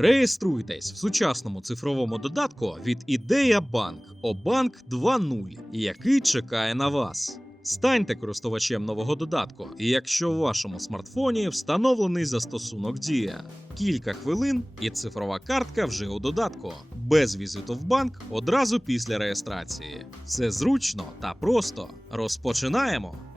Реєструйтесь в сучасному цифровому додатку від Ідея Банк Обанк 2.0, який чекає на вас. Станьте користувачем нового додатку, і якщо в вашому смартфоні встановлений застосунок Дія. Кілька хвилин і цифрова картка вже у додатку, без візиту в банк одразу після реєстрації. Все зручно та просто. Розпочинаємо!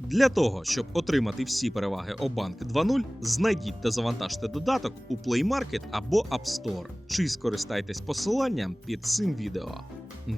Для того, щоб отримати всі переваги Обанк 2.0, знайдіть та завантажте додаток у Play Market або App Store, чи скористайтесь посиланням під цим відео.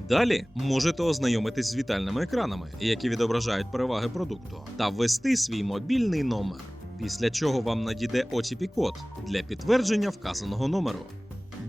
Далі можете ознайомитись з вітальними екранами, які відображають переваги продукту, та ввести свій мобільний номер, після чого вам надійде OTP-код для підтвердження вказаного номеру.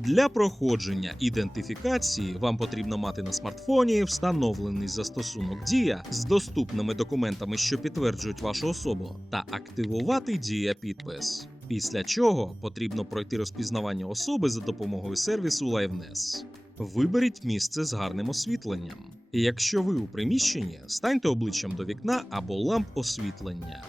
Для проходження ідентифікації вам потрібно мати на смартфоні встановлений застосунок Дія з доступними документами, що підтверджують вашу особу, та активувати Дія підпис. Після чого потрібно пройти розпізнавання особи за допомогою сервісу LiveNess. Виберіть місце з гарним освітленням. Якщо ви у приміщенні, станьте обличчям до вікна або ламп освітлення.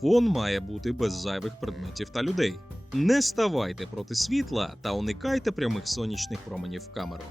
Фон має бути без зайвих предметів та людей. Не ставайте проти світла та уникайте прямих сонячних променів в камеру.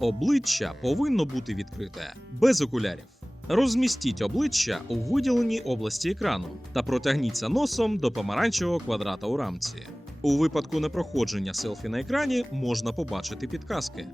Обличчя повинно бути відкрите, без окулярів. Розмістіть обличчя у виділеній області екрану та протягніться носом до помаранчевого квадрата у рамці. У випадку непроходження селфі на екрані можна побачити підказки.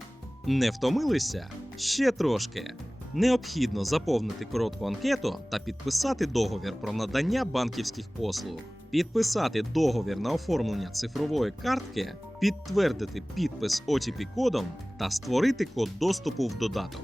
Не втомилися? Ще трошки. Необхідно заповнити коротку анкету та підписати договір про надання банківських послуг, підписати договір на оформлення цифрової картки, підтвердити підпис OTP-кодом та створити код доступу в додаток.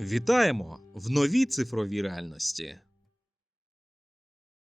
Вітаємо в новій цифровій реальності.